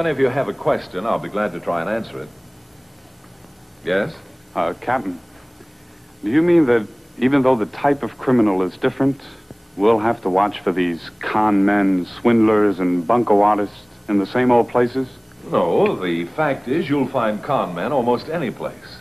if any of you have a question, I'll be glad to try and answer it. Yes? Uh, Captain, do you mean that even though the type of criminal is different, we'll have to watch for these con men, swindlers, and bunco artists in the same old places? No, the fact is you'll find con men almost any place.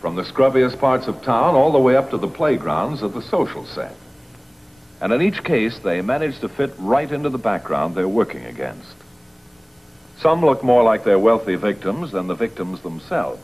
From the scrubbiest parts of town all the way up to the playgrounds of the social set. And in each case, they manage to fit right into the background they're working against. Some look more like their wealthy victims than the victims themselves.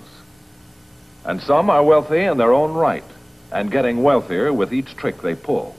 And some are wealthy in their own right and getting wealthier with each trick they pull.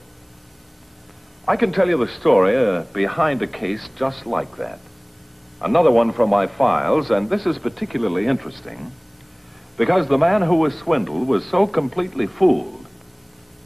I can tell you the story uh, behind a case just like that. Another one from my files, and this is particularly interesting because the man who was swindled was so completely fooled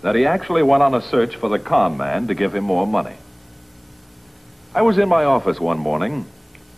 that he actually went on a search for the con man to give him more money. I was in my office one morning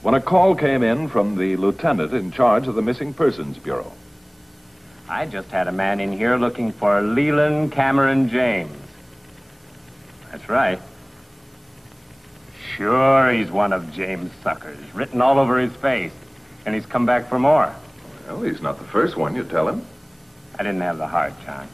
when a call came in from the lieutenant in charge of the Missing Persons Bureau. I just had a man in here looking for Leland Cameron James. That's right. Sure, he's one of James' suckers, written all over his face. And he's come back for more. Well, he's not the first one, you tell him. I didn't have the heart, John.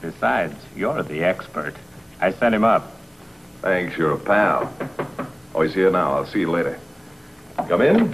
Besides, you're the expert. I sent him up. Thanks, you're a pal. Oh, he's here now. I'll see you later. Come in.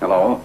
Hello.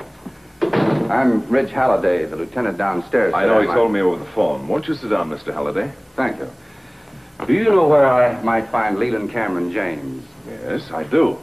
I'm Ridge Halliday, the lieutenant downstairs. I know he told me over the phone. Won't you sit down, Mr. Halliday? Thank you. Do you know where I might find Leland Cameron James? Yes, I do.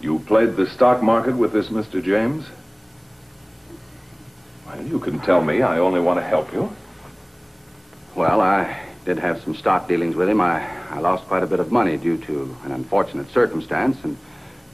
You played the stock market with this Mr. James? Well, you can tell me. I only want to help you. Well, I did have some stock dealings with him. I, I lost quite a bit of money due to an unfortunate circumstance, and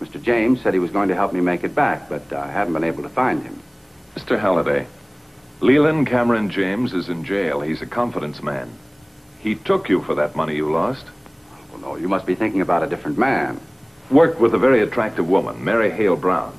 Mr. James said he was going to help me make it back, but I haven't been able to find him. Mr. Halliday, Leland Cameron James is in jail. He's a confidence man. He took you for that money you lost. Well, no, you must be thinking about a different man. Worked with a very attractive woman, Mary Hale Brown.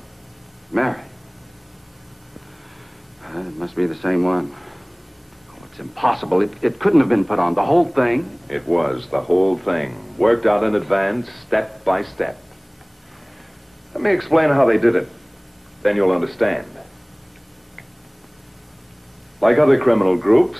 Mary. Uh, it must be the same one. It's impossible. It, it couldn't have been put on. The whole thing? It was, the whole thing. Worked out in advance, step by step. Let me explain how they did it. Then you'll understand. Like other criminal groups,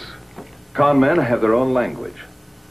con men have their own language.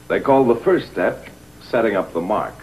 They call the first step setting up the mark.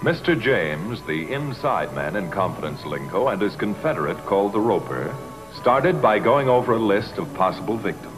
Mr. James, the inside man in confidence lingo, and his confederate called the roper, started by going over a list of possible victims,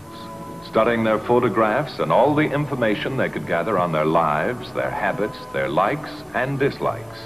studying their photographs and all the information they could gather on their lives, their habits, their likes and dislikes,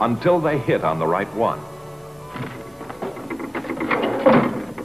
until they hit on the right one.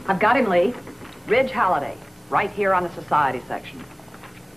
I've got him, Lee. Ridge Halliday, right here on the society section.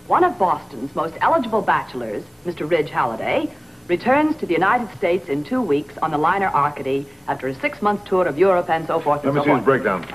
One of Boston's most eligible bachelors, Mr. Ridge Halliday, returns to the United States in two weeks on the liner Arcady after a six-month tour of Europe and so forth and Let me so see on. his breakdown.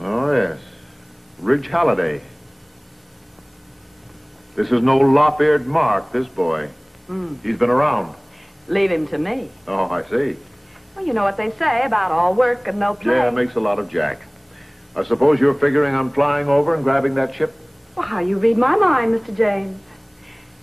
Thank you. Oh, yes. Ridge Halliday. This is no lop-eared Mark, this boy. Hmm. He's been around. Leave him to me. Oh, I see. Well, you know what they say about all work and no play. Yeah, it makes a lot of jack. I suppose you're figuring on flying over and grabbing that ship? Well, how you read my mind, Mr. James.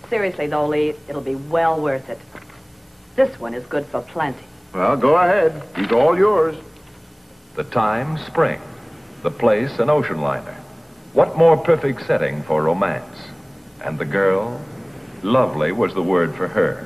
Seriously, though, Lee, it'll be well worth it. This one is good for plenty. Well, go ahead. He's all yours. The time, spring. The place, an ocean liner. What more perfect setting for romance? And the girl? Lovely was the word for her.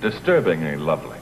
Disturbingly lovely.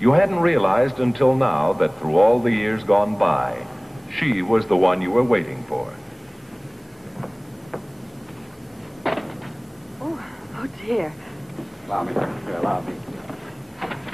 You hadn't realized until now that through all the years gone by, she was the one you were waiting for. Oh, oh, dear. Allow me. Here, allow me.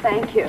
Thank you.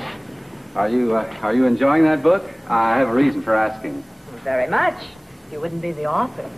Are you, uh, are you enjoying that book? I have a reason for asking. Very much. You wouldn't be the author.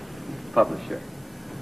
Publisher.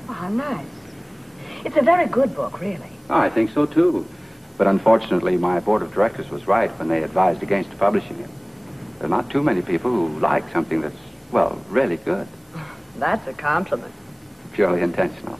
Oh, how nice. It's a very good book, really. Oh, I think so, too. But unfortunately, my board of directors was right when they advised against publishing it. There are not too many people who like something that's, well, really good. That's a compliment. Purely intentional.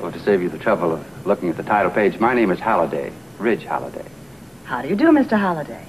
Oh, to save you the trouble of looking at the title page, my name is Halliday, Ridge Halliday. How do you do, Mr. Halliday?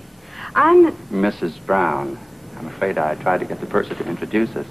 I'm... Mrs. Brown. I'm afraid I tried to get the purser to introduce us.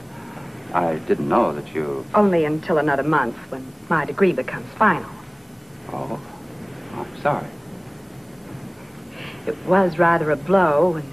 I didn't know that you... Only until another month, when my degree becomes final. Oh, I'm sorry. It was rather a blow when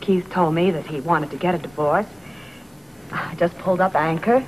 Keith told me that he wanted to get a divorce. I just pulled up anchor,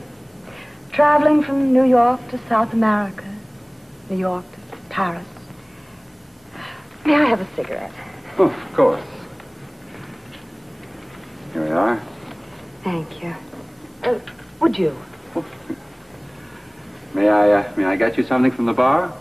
traveling from New York to South America, New York to Paris. May I have a cigarette? Oh, of course. Here we are. Thank you. Uh, would you? May I, uh, may I get you something from the bar?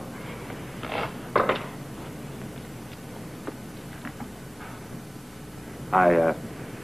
I, uh,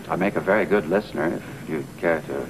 I make a very good listener, if you'd care to.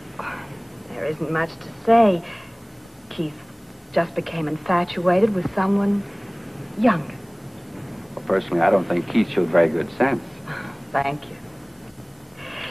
There isn't much to say. Keith just became infatuated with someone younger. Well, personally, I don't think Keith showed very good sense. Thank you.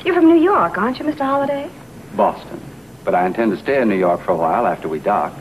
You're from New York, aren't you, Mr. Halliday? Boston. But I intend to stay in New York for a while after we dock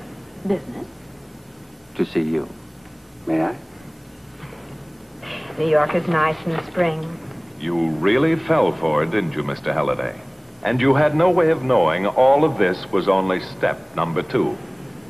Business. to see you. May I? New York is nice in the spring. You really fell for it, didn't you, Mr. Halliday? And you had no way of knowing all of this was only step number two.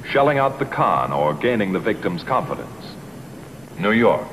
Shelling out the con or gaining the victim's confidence. New York.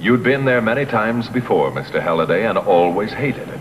You'd been there many times before, Mr. Halliday, and always hated it.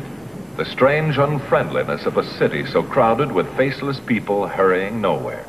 The strange unfriendliness of a city so crowded with faceless people hurrying nowhere.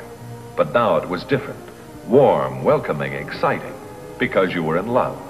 But now it was different. Warm, welcoming, exciting. Because you were in love.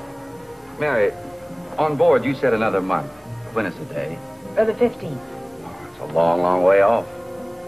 Mary, on board, you said another month. When is the day? Or the 15th. It's a long, long way off.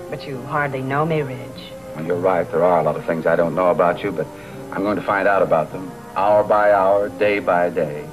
But you hardly know me, Ridge. Well, you're right. There are a lot of things I don't know about you, but I'm going to find out about them. Hour by hour, day by day.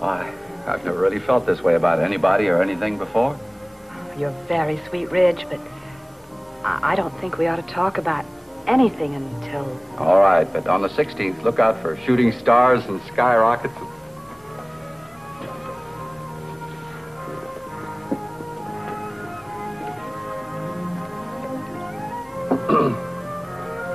Why, I've never really felt this way about anybody or anything before. Oh, you're very sweet, Ridge, but I, I don't think we ought to talk about anything until... All right, but on the 16th, look out for shooting stars and skyrockets.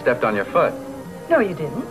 I, I stepped on your foot. No, you didn't.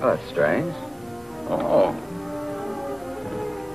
Oh, that's strange. Oh.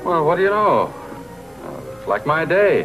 Well, what do you know? Oh, it's like my day.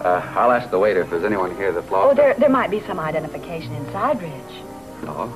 Uh, I'll ask the waiter if there's anyone here that lost Oh, there, there might be some identification inside, Ridge. No.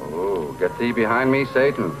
Oh, get thee behind me, Satan.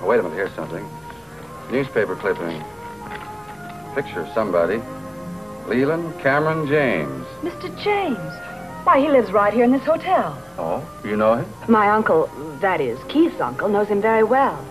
Oh, wait a minute, here's something. Newspaper clipping. Picture of somebody. Leland Cameron James. Mr. James. Why, he lives right here in this hotel. Oh, you know him? My uncle, that is, Keith's uncle, knows him very well.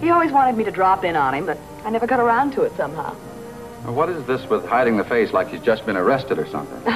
He always wanted me to drop in on him, but I never got around to it somehow. Well, What is this with hiding the face like he's just been arrested or something?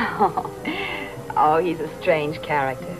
oh, he's a strange character.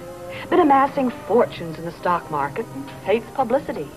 Been amassing fortunes in the stock market and hates publicity.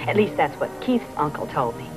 At least that's what Keith's uncle told me.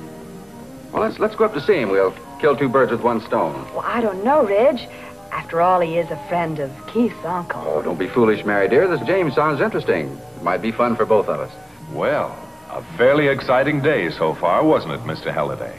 Well, let's, let's go up to see him. We'll kill two birds with one stone. Well, I don't know, Ridge. After all, he is a friend of Keith's uncle. Oh, don't be foolish, Mary dear. This James sounds interesting. It might be fun for both of us. Well, a fairly exciting day so far, wasn't it, Mr. Halliday?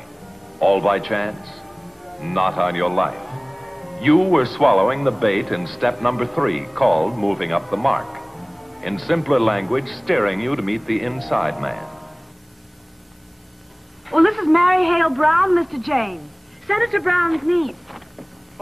All by chance? Not on your life. You were swallowing the bait in step number three, called moving up the mark. In simpler language, steering you to meet the inside man. Well, this is Mary Hale Brown, Mr. James. Senator Brown's niece.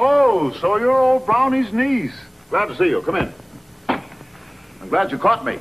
Oh, so you're old Brownie's niece. Glad to see you. Come in. I'm glad you caught me.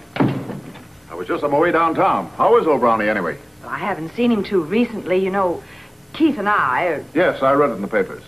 I was just on my way downtown. How is old Brownie anyway? Well, I haven't seen him too recently. You know, Keith and I are... Yes, I read it in the papers.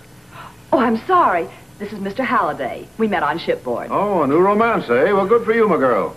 Oh, I'm sorry. This is Mr. Halliday. We met on shipboard. Oh, a new romance, eh? Well, good for you, my girl.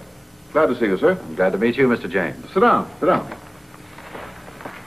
Glad to see you, sir. I'm glad to meet you, Mr. James. Sit down. Sit down.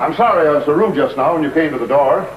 I'm sorry I was so rude just now when you came to the door.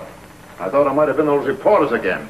I thought I might have been those reporters again.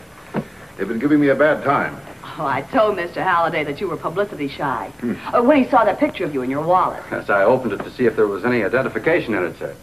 They've been giving me a bad time. Oh, I told Mr. Halliday that you were publicity shy. Uh, when he saw that picture of you in your wallet. Yes, I opened it to see if there was any identification in it, sir.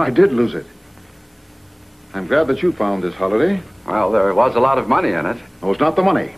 I did lose it. I'm glad that you found this Halliday. Well, there was a lot of money in it. No, it's not the money.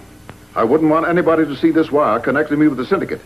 I wouldn't want anybody to see this wire connecting me with the syndicate.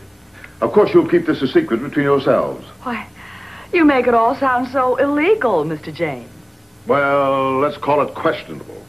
Of course, you'll keep this a secret between yourselves. Why, you make it all sound so illegal, Mr. James. Well, let's call it questionable.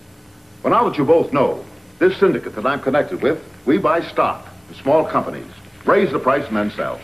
Well, now that you both know, this syndicate that I'm connected with, we buy stock in small companies, raise the price, and then sell.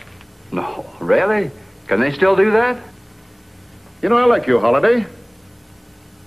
No, really? Can they still do that? You know, I like you, Halliday.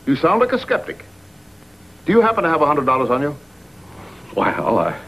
You sound like a skeptic. Do you happen to have a $100 on you? Well, I...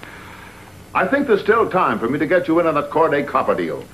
I think there's still time for me to get you in on that Corday copper deal.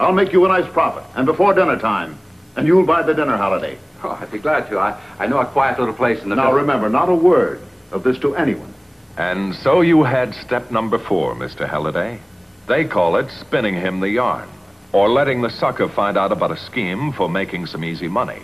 I'll make you a nice profit, and before dinner time. And you'll buy the dinner Halliday. Oh, I'd be glad to. I, I know a quiet little place in the Now village. remember, not a word of this to anyone. And so you had step number four, Mr. Halliday. They call it spinning him the yarn, or letting the sucker find out about a scheme for making some easy money.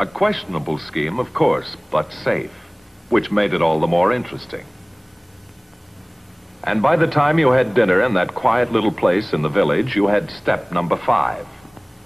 A questionable scheme, of course, but safe, which made it all the more interesting. And by the time you had dinner in that quiet little place in the village, you had step number five,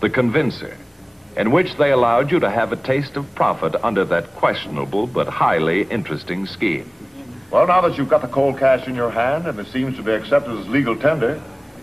the convincer, in which they allowed you to have a taste of profit under that questionable but highly interesting scheme. Well, now that you've got the cold cash in your hand and it seems to be accepted as legal tender,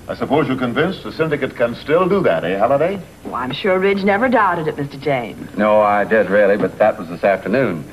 I suppose you're convinced the syndicate can still do that, eh, Halliday? Well, I'm sure Ridge never doubted it, Mr. James. No, I did, really, but that was this afternoon.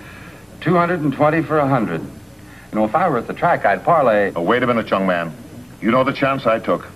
220 for a 100. You know, if I were at the track, I'd parlay... Oh, wait a minute, young man. You know the chance I took.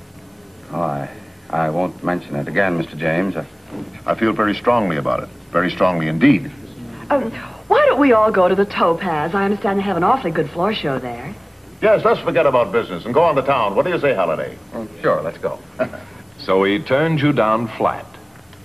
Oh, I, I won't mention it again, Mr. James. I... I feel very strongly about it. Very strongly indeed. Um, why don't we all go to the Topaz? I understand they have an awfully good floor show there. Yes, let's forget about business and go on to town. What do you say, Halliday? Oh, sure, let's go. So he turned you down flat.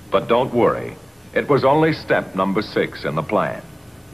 But don't worry, it was only step number six in the plan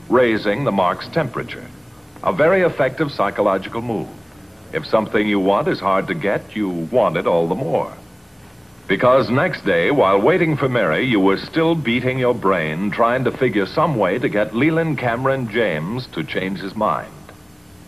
raising the mark's temperature. A very effective psychological move. If something you want is hard to get, you want it all the more. Because next day, while waiting for Mary, you were still beating your brain trying to figure some way to get Leland Cameron James to change his mind.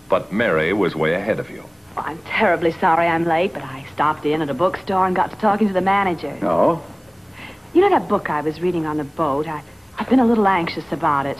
But Mary was way ahead of you. Well, I'm terribly sorry I'm late, but I stopped in at a bookstore and got to talking to the manager. No? You know that book I was reading on the boat? I, I've been a little anxious about it.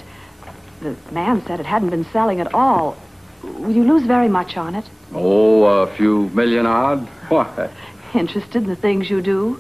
The man said it hadn't been selling at all. Will you lose very much on it? Oh, a few million odd? Why? Interested in the things you do?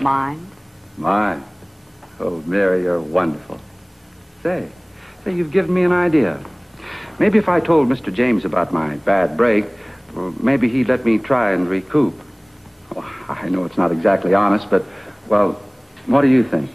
Mine? Mine. Oh, Mary, you're wonderful. Say, say, you've given me an idea. Maybe if I told Mr. James about my bad break, maybe he'd let me try and recoup. Oh, I know it's not exactly honest, but, well, what do you think?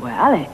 Well, it,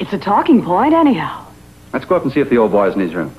it's a talking point anyhow. Let's go up and see if the old boy's in his room.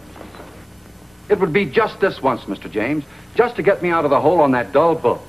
It would be just this once, Mr. James, just to get me out of the hole on that dull book.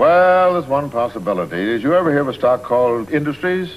Well, there's one possibility. Did you ever hear of a stock called Industries?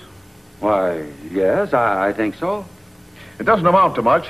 Why, yes, I, I think so. It doesn't amount to much.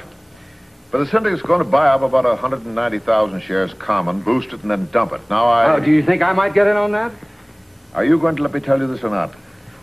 But the syndicate's going to buy up about 190,000 shares common, boost it, and then dump it. Now, I... Oh, do you think I might get in on that? Are you going to let me tell you this or not?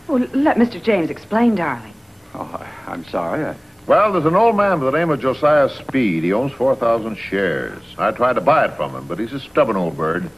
Oh, well, let Mr. James explain, darling. Oh, I- I'm sorry. I... Well, there's an old man by the name of Josiah Speed. He owns 4,000 shares. I tried to buy it from him, but he's a stubborn old bird.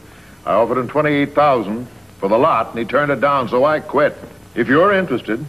I offered him 28,000 for the lot, and he turned it down, so I quit. If you're interested,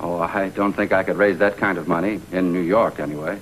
Oh, I don't think I could raise that kind of money in New York, anyway.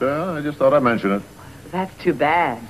well, I just thought I'd mention it. That's too bad.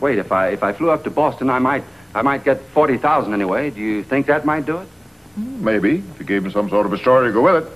Wait, if I if I flew up to Boston, I might I might get forty thousand anyway. Do you think that might do it? Hmm, maybe, if you gave him some sort of a story to go with it.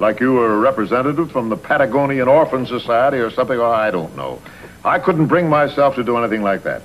Like you were a representative from the Patagonian Orphan Society or something, oh, I don't know. I couldn't bring myself to do anything like that.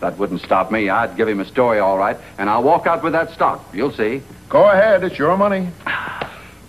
That wouldn't stop me. I'd give him a story, all right, and I'll walk out with that stock. You'll see. Go ahead, it's your money.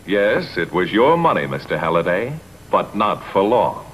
Yes, it was your money, Mr. Halliday, but not for long.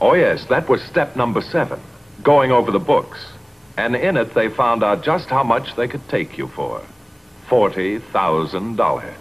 Oh, yes, that was step number seven, going over the books. And in it, they found out just how much they could take you for $40,000.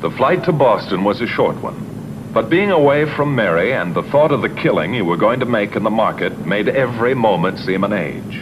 The flight to Boston was a short one. But being away from Mary and the thought of the killing you were going to make in the market made every moment seem an age.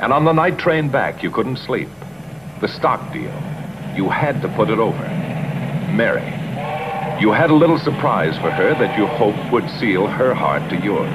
And on the night train back, you couldn't sleep. The stock deal. You had to put it over. Mary. You had a little surprise for her that you hoped would seal her heart to yours.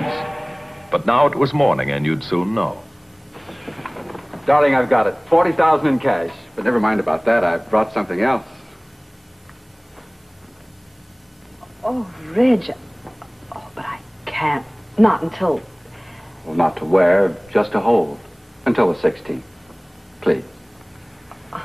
But now it was morning and you'd soon know. Darling, I've got it. Forty thousand in cash. But never mind about that. I've brought something else. Oh, Ridge. Oh, but I can't. Not until. Well, not to wear, just to hold. Until the 16th. Please. Oh,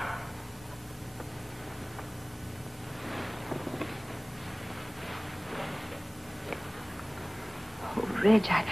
Ridge, I,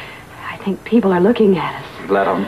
I think people are looking at us. Let them.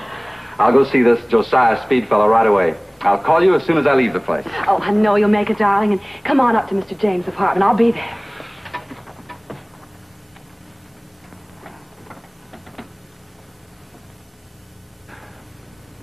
I'll go see this Josiah Speed fellow right away. I'll call you as soon as I leave the place. Oh, I know you'll make it, darling. And come on up to Mr. James' apartment. I'll be there.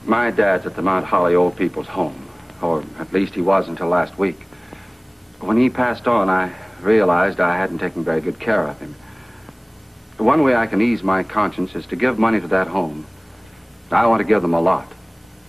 My dad's at the Mount Holly Old People's Home, or at least he was until last week. When he passed on, I realized I hadn't taken very good care of him. The one way I can ease my conscience is to give money to that home. I want to give them a lot.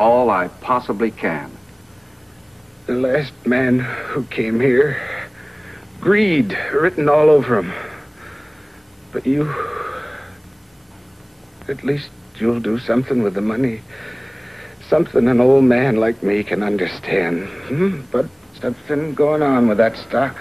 All I possibly can. The last man who came here, greed written all over him. But you, at least you'll do something with the money. Something an old man like me can understand. Hmm? But something going on with that stock.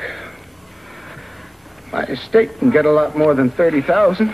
My estate can get a lot more than 30,000.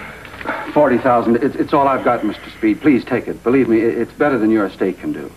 40,000. It's, it's all I've got, Mr. Speed. Please take it. Believe me, it's better than your estate can do.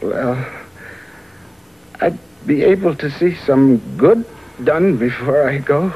Well, I'd be able to see some good done before I go.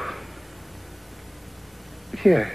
Yes.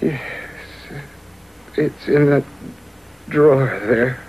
Yes. It's in that drawer there.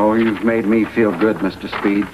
Oh, you've made me feel good, Mr. Speed.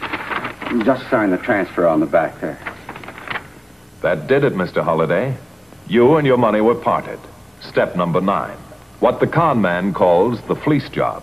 Just sign the transfer on the back there. That did it, Mr. Halliday. You and your money were parted. Step number nine. What the con man calls the fleece job.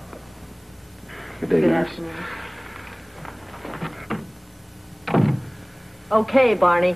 Good day, nurse. Okay, Barney.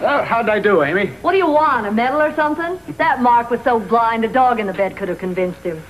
Well, how'd I do, Amy? What do you want, a medal or something? That Mark was so blind a dog in the bed could have convinced him.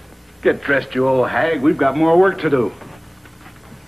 Get dressed, you old hag. We've got more work to do.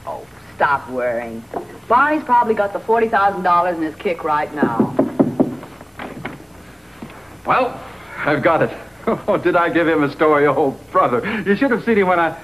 Oh, stop worrying. Barney's probably got the $40,000 in his kick right now. Well, I've got it. Oh, did I give him a story? Oh, brother, you should have seen him when I...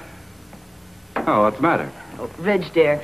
Oh, what's the matter? Oh, Ridge, dear,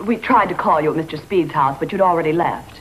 we tried to call you at Mr. Speed's house, but you'd already left.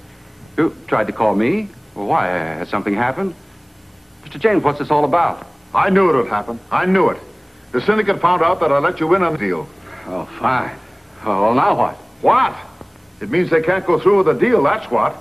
You tried to call me? Well, why? Has something happened? Mr. James, what's this all about? I knew it would happen. I knew it. The syndicate found out that I let you in on the deal. Oh, fine. Oh, well, now what? What? It means they can't go through with the deal, that's what.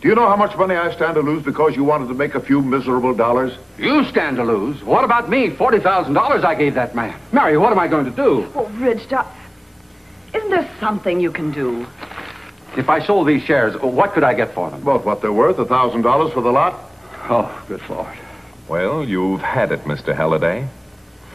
Do you know how much money I stand to lose because you wanted to make a few miserable dollars? You stand to lose. What about me? $40,000 I gave that man. Mary, what am I going to do? Oh, Ridge, dar- isn't there something you can do? If I sold these shares, what could I get for them? About what they're worth, a thousand dollars for the lot. Oh, good Lord. Well, you've had it, Mr. Halliday.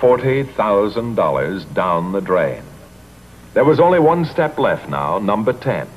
$40,000 down the drain. There was only one step left now, number 10.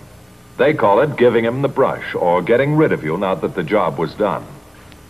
They call it giving him the brush or getting rid of you now that the job was done.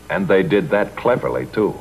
And they did that cleverly, too.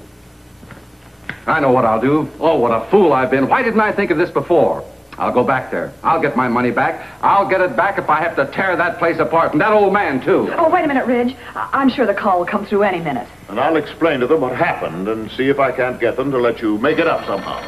I know what I'll do. Oh, what a fool I've been. Why didn't I think of this before? I'll go back there. I'll get my money back. I'll get it back if I have to tear that place apart. And that old man, too. Oh, wait a minute, Ridge. I- I'm sure the call will come through any minute. And I'll explain to them what happened and see if I can't get them to let you make it up somehow.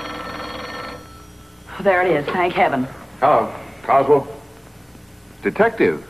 Oh, there it is, thank heaven. Hello, Coswell. Detective?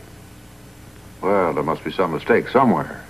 Well, there must be some mistake somewhere.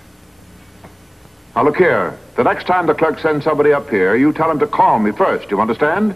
Now, look here. The next time the clerk sends somebody up here, you tell him to call me first. You understand?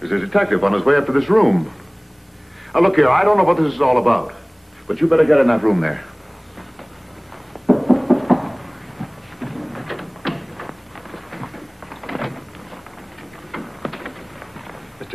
There's a detective on his way up to this room. Now, look here. I don't know what this is all about, but you better get in that room there.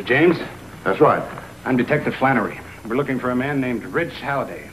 James, That's right. I'm Detective Flannery. We're looking for a man named Ridge Halliday.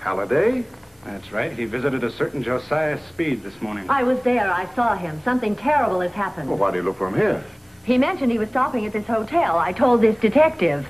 Halliday? That's right. He visited a certain Josiah Speed this morning. I was there. I saw him. Something terrible has happened. Well, why do you look for him here? He mentioned he was stopping at this hotel. I told this detective.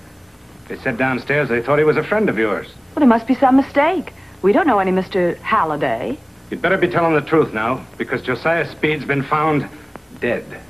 They said downstairs they thought he was a friend of yours. Well, there must be some mistake. We don't know any Mr. Halliday. You'd better be telling the truth now, because Josiah Speed's been found dead.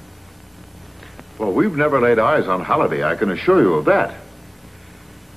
Well, we've never laid eyes on Halliday, I can assure you of that.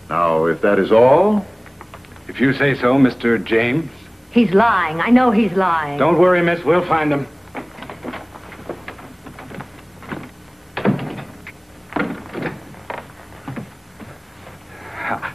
Now, if that is all, If you say so, Mr. James. He's lying. I know he's lying. Don't worry, miss. We'll find him.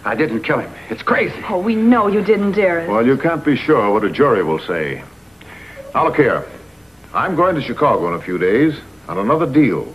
I didn't kill him. It's crazy. Oh, we know you didn't, dearest. Well, you can't be sure what a jury will say. Now, look here. I'm going to Chicago in a few days on another deal.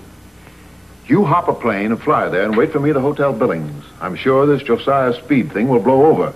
You hop a plane and fly there and wait for me at the Hotel Billings. I'm sure this Josiah Speed thing will blow over.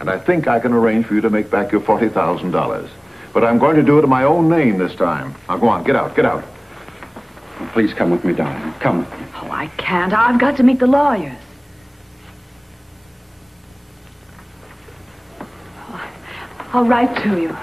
And I think I can arrange for you to make back your $40,000. But I'm going to do it in my own name this time. Now, go on, get out, get out. Please come with me, darling. Come with me. Oh, I can't. I've got to meet the lawyers. I'll write to you.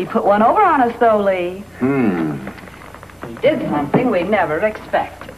He put one over on us, though, Lee. Hmm. He did something we never expected.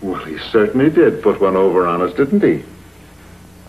Well, he certainly did put one over on us, didn't he?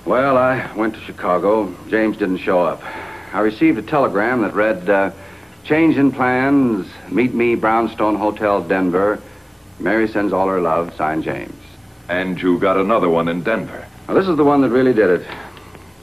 Well, I went to Chicago. James didn't show up. I received a telegram that read, uh, change in plans, meet me, Brownstone Hotel, Denver. Mary sends all her love, signed James. And you got another one in Denver. Now, this is the one that really did it.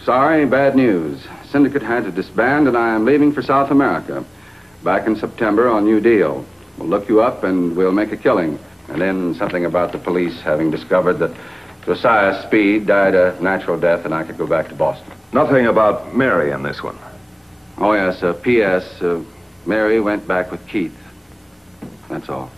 Sorry, bad news. Syndicate had to disband, and I am leaving for South America. Back in September on New Deal. We'll look you up, and we'll make a killing. And then something about the police having discovered that Josiah Speed died a natural death, and I could go back to Boston. Nothing about Mary in this one. Oh, yes, uh, P.S. Uh, Mary went back with Keith. That's all.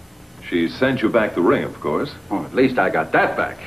She sent you back the ring, of course. Oh, at least I got that back.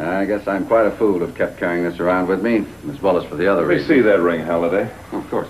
I guess I'm quite a fool to have kept carrying this around with me, as well as for the other Let me reasons. see that ring, Halliday. Oh, of course.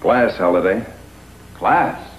Glass, Halliday. Glass?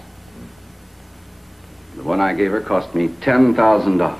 The one I gave her cost me $10,000.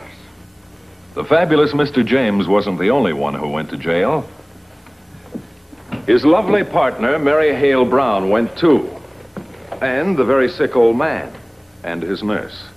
The fabulous Mr. James wasn't the only one who went to jail. His lovely partner, Mary Hale Brown, went too. And the very sick old man and his nurse.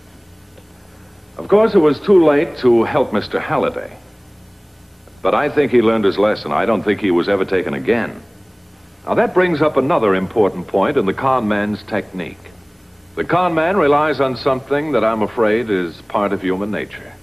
Of course, it was too late to help Mr. Halliday. But I think he learned his lesson. I don't think he was ever taken again. Now, that brings up another important point in the con man's technique. The con man relies on something that I'm afraid is part of human nature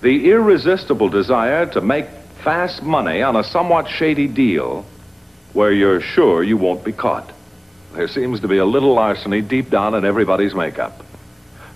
the irresistible desire to make fast money on a somewhat shady deal where you're sure you won't be caught. There seems to be a little larceny deep down in everybody's makeup.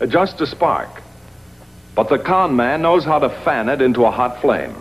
Uh, Just a spark. But the con man knows how to fan it into a hot flame.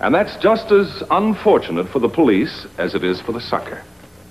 And that's just as unfortunate for the police as it is for the sucker.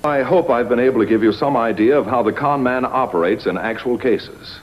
I hope I've been able to give you some idea of how the con man operates in actual cases.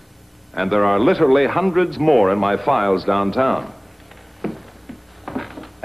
And there are literally hundreds more in my files downtown.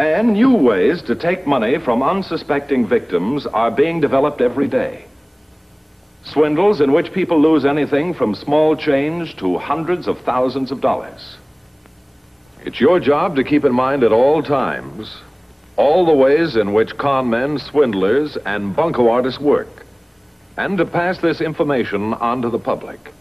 And new ways to take money from unsuspecting victims are being developed every day. Swindles in which people lose anything from small change to hundreds of thousands of dollars. It's your job to keep in mind at all times all the ways in which con men, swindlers, and bunco artists work, and to pass this information on to the public.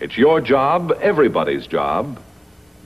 It's your job, everybody's job,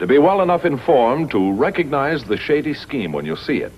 to be well enough informed to recognize the shady scheme when you see it,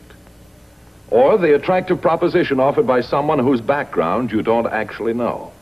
or the attractive proposition offered by someone whose background you don't actually know.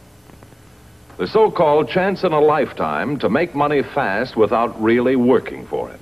The so called chance in a lifetime to make money fast without really working for it.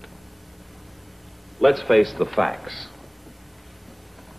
Let's face the facts.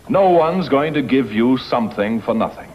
No one's going to give you something for nothing.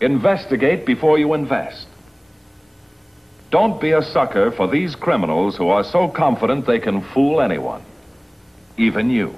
Investigate before you invest. Don't be a sucker for these criminals who are so confident they can fool anyone, even you.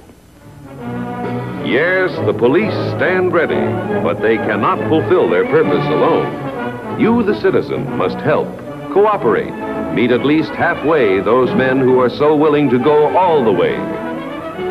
Yes, the police stand ready, but they cannot fulfill their purpose alone. You, the citizen, must help, cooperate, meet at least halfway those men who are so willing to go all the way.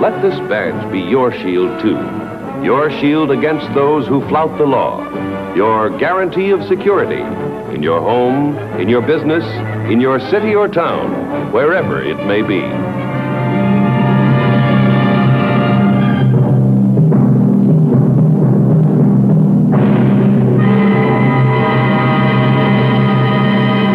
Let this badge be your shield, too. Your shield against those who flout the law. Your guarantee of security in your home, in your business, in your city or town, wherever it may be.